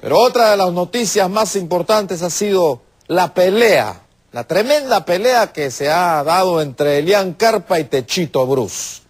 Pero otra de las noticias más importantes ha sido la pelea, la tremenda pelea que se ha dado entre Elian Carpa y Techito Bruce.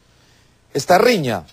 Esta riña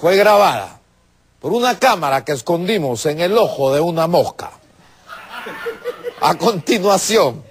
fue grabada por una cámara que escondimos en el ojo de una mosca. A continuación,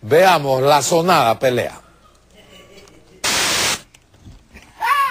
veamos la sonada pelea.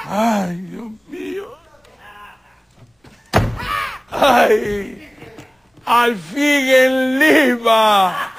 Ay, Dios mío. Ay, al fin en Lima.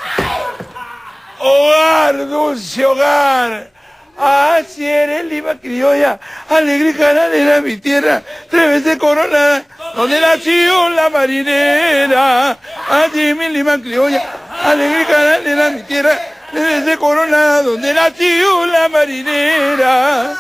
Hogar, dulce hogar. Así eres Lima criolla, alegre canal era mi tierra, tres veces coronada, donde nació la marinera. Así mi Lima criolla, alegre canal era mi tierra, tres veces coronada, donde nació la marinera.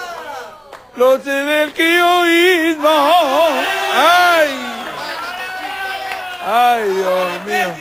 Los del criollismo. ¡Ay! ¡Ay, Dios mío!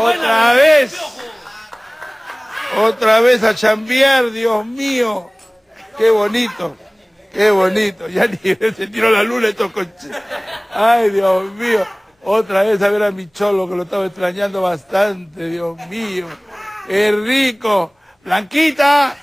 Otra vez. Otra vez a chambear, Dios mío. Qué bonito. Qué bonito. Ya ni se tiró la luna estos coches. Ay, Dios mío. Otra vez a ver a mi cholo que lo estaba extrañando bastante, Dios mío. ¡Qué rico! ¡Blanquita!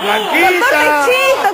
¡Blanquita!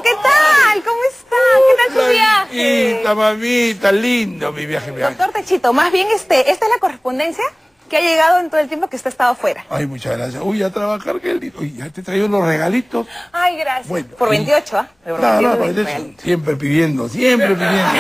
¿qué tal? ¿Cómo está? ¿Qué tal su viaje? Blanquita, mamita, lindo mi viaje, mi viaje. Doctor Techito, más bien este, esta es la correspondencia que ha llegado en todo el tiempo que usted ha estado afuera. Ay, muchas gracias. Uy, a trabajar, qué lindo. Uy, ya te traigo unos regalitos. Ay, gracias. Bueno, por y- 28, ¿ah? Por No, 28 no, por de eso, real. siempre pidiendo, siempre pidiendo.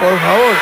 Por favor,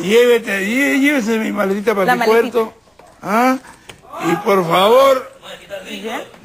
llévete, llé- llévese mi maletita para La mi maletita. puerto. ¿Ah? Y por favor,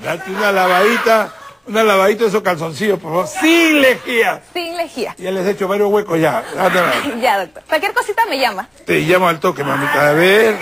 date una lavadita, una lavadita de esos calzoncillos, por favor. Sin lejía. Sin lejía. Ya les he hecho varios huecos ya. Date- Ya, doctor. Cualquier cosita me llama. Te llamo al toque, mamita. A ver.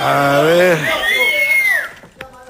A ver.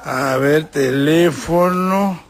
A ver, teléfono,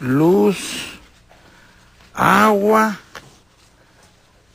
luz, agua.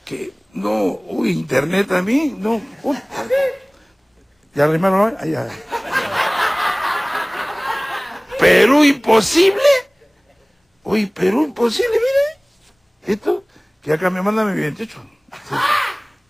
Que no, uy, internet a mí, no. puta. Ya arrimaron, ahí ya. Perú imposible. Uy, Perú imposible, mire. Esto, que acá me manda mi 28. Sí.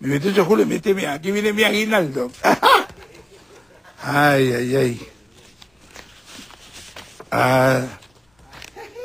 Mi 28 de julio, mete mi- aquí viene mi aguinaldo. Ay, ay, ay.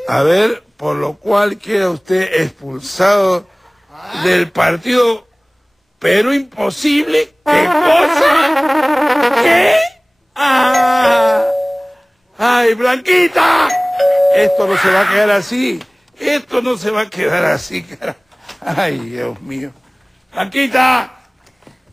A ver, por lo cual queda usted expulsado del partido Perú Imposible. ¿Qué cosa? ¡Ay, Blanquita! Esto no se va a quedar así. Esto no se va a quedar así, cara. Ay, Dios mío. Blanquita.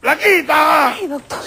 Blanquita. Ay, doctor.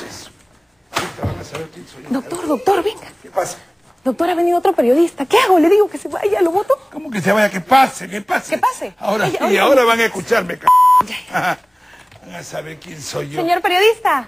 Doctor, doctor, venga. ¿Qué pasa? Doctor, ha venido otro periodista. ¿Qué hago? Le digo que se vaya, lo voto. ¿Cómo que se vaya? Que pase, que pase. Que pase. Ahora sí, ahora van a escucharme, c... Van a saber quién soy yo. Señor periodista.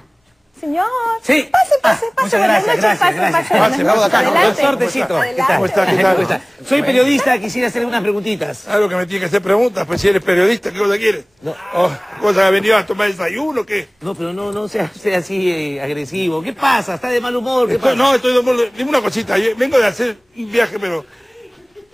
Señor. Sí. Pase, pase, Ah, pase. muchas Buenas gracias, noches, gracias, pase, gracias. pase. Pase, Buenas pase, noches. acá, Adelante. Doctor Tecito, ¿qué tal? ¿Cómo está? ¿Qué tal? ¿Cómo está? Soy periodista, quisiera hacer unas preguntitas. Claro que me tiene que hacer preguntas, pues si eres periodista, ¿qué cosa quieres? No. Oh, ¿Cosa que ha venido a tomar desayuno o qué? No, pero no, no sea, sea así eh, agresivo. ¿Qué pasa? ¿Está de mal humor? ¿Qué Estoy- pasa? no, estoy de humor. Dime una cosita, yo vengo de hacer un viaje, pero,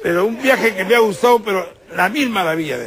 pero un viaje que me ha gustado, pero la mil maravilla.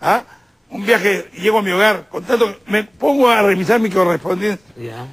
¿Ah? Un viaje, llego a mi hogar, con tanto, me pongo a revisar mi correspondencia Ya.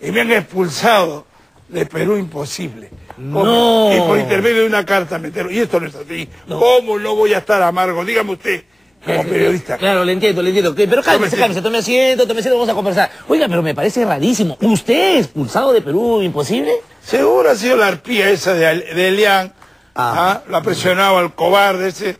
y me han expulsado de Perú imposible. No. Y por intermedio de una carta me entero. Y esto no es así. ¿Cómo no voy a estar amargo? Dígame usted, como periodista. Claro, le entiendo, le entiendo. Pero cálmese, cálmese, tome asiento, tome asiento, vamos a conversar. Oiga, pero me parece rarísimo. ¿Usted expulsado de Perú imposible? Seguro ha sido la arpía esa de, de Elian. Ah. ¿ah? Lo ha presionado al cobarde ese,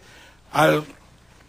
al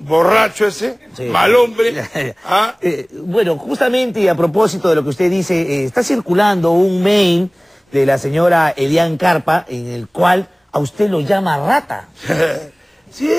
borracho ese, Sí. mal hombre. ¿ah? Eh, bueno, justamente a propósito de lo que usted dice, eh, está circulando un mail de la señora Elian Carpa en el cual a usted lo llama rata. sí,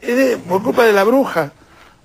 es por culpa de la bruja,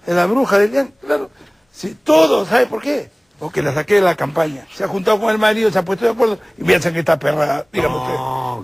de la bruja de Elian, claro. Sí, todo, ¿sabe por qué? Porque la saqué de la campaña. Se ha juntado con el marido, se ha puesto de acuerdo y piensan que está perrada. Dígame usted.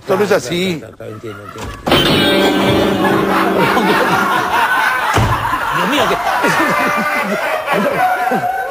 Esto no es así. Claro, claro, entiendo, entiendo. Dios mío, ¿qué,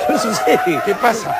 ¿qué sucede? ¿Qué pasa?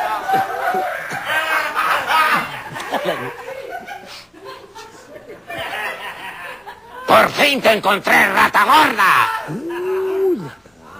Por fin te encontré, rata gorda.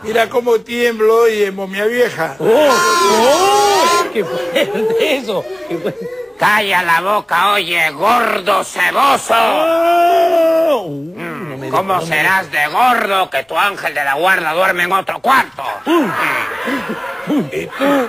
Mira cómo tiemblo y momia vieja. ¡Oh! ¡Oh! ¡Qué fuerte eso! ¡Qué fuerte! Calla la boca, oye, gordo ceboso. ¡Oh! ¿Cómo serás de gordo que tu ángel de la guarda duerme en otro cuarto? Y tú,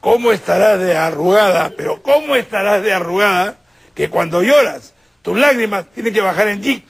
¿cómo estarás de arrugada? Pero ¿cómo estarás de arrugada que cuando lloras, tus lágrimas tienen que bajar en ti?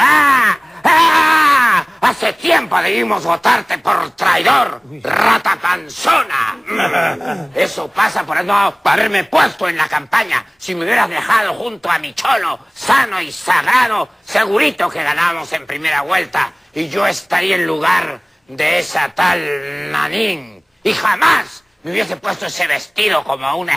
¡Ah! ¡Ah! Hace tiempo debimos votarte por traidor, rata panzona. Eso pasa por no haberme puesto en la campaña. Si me hubieras dejado junto a mi cholo, sano y sagrado, segurito que ganábamos en primera vuelta y yo estaría en lugar de esa tal Nanín. Y jamás me hubiese puesto ese vestido como una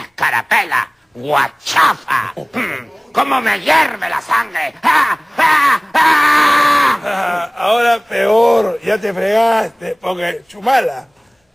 escarapela. ¡Guachafa! Mm. ¡Cómo me hierve la sangre! ¡Ah! ¡Ah! ¡Ah! Ah, ahora peor, ya te fregaste, porque Chumala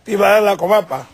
te iba a dar la comapa.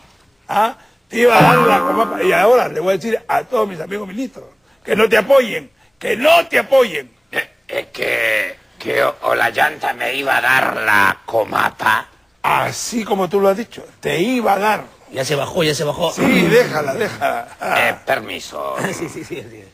¿Ah? Te iba a dar la comapa. Y ahora le voy a decir a todos mis amigos ministros que no te apoyen, que no te apoyen. Eh, eh, que, que o- Olayanta me iba a dar la comapa. Así como tú lo has dicho, te iba a dar. Ya se bajó, ya se bajó. Sí, déjala, déjala. Ah. Eh, permiso. sí, sí, sí. sí.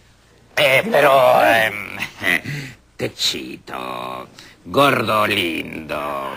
Eh, pero... em, techito, gordo lindo.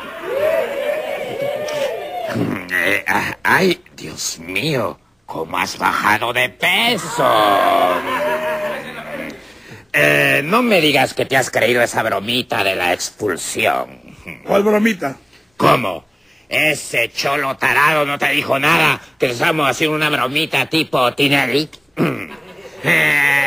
Eh, ah, ay, Dios mío, cómo has bajado de peso. Eh, no me digas que te has creído esa bromita de la expulsión. ¿Cuál bromita? ¿Cómo? Ese cholo tarado no te dijo nada, que estamos haciendo una bromita tipo Tinelli. Eh,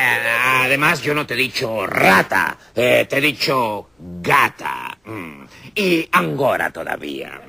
además, yo no te he dicho rata, eh, te he dicho gata. Mm. Y angora todavía.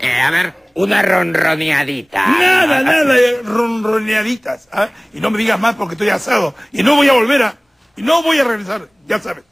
Eh, a ver, una ronroneadita. Nada, nada de ronroneaditas. ¿ah? Y no me digas más porque estoy asado. Y no voy a volver a... Y no voy a regresar, ya sabes.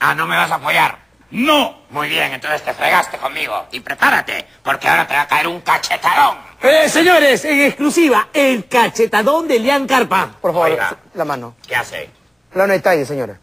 Ah, ¿no me vas a apoyar? No. Muy bien, entonces te fregaste conmigo. Y prepárate, porque ahora te va a caer un cachetadón. Eh, señores, en exclusiva, el cachetadón de Lian Carpa. Por favor, Oiga. la mano. ¿Qué hace? Plano detalle, señora.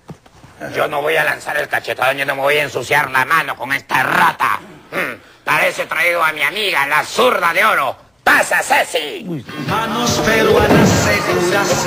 Yo no voy a lanzar el cachetadón, yo no me voy a ensuciar la mano con esta rata. Mm, parece traído a mi amiga, la zurda de oro. ¡Pasa, Ceci! Manos peruanas seguras.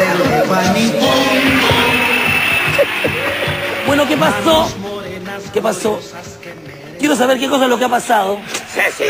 Bueno, ¿qué pasó? ¿Qué pasó? Quiero saber qué cosa es lo que ha pasado. Ceci,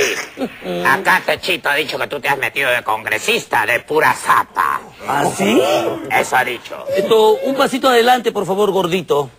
acá Techito ha dicho que tú te has metido de congresista de pura zapa. ¿Ah, sí? Eso ha dicho. Esto, un pasito adelante, por favor, gordito.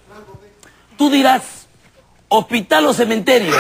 Tú dirás, hospital o cementerio.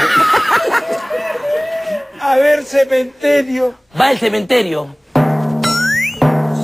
A ver, cementerio. Va el cementerio.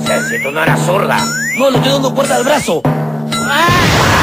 Ceci, tú no eras zurda. No, le estoy dando cuerda al brazo. ¡Ah!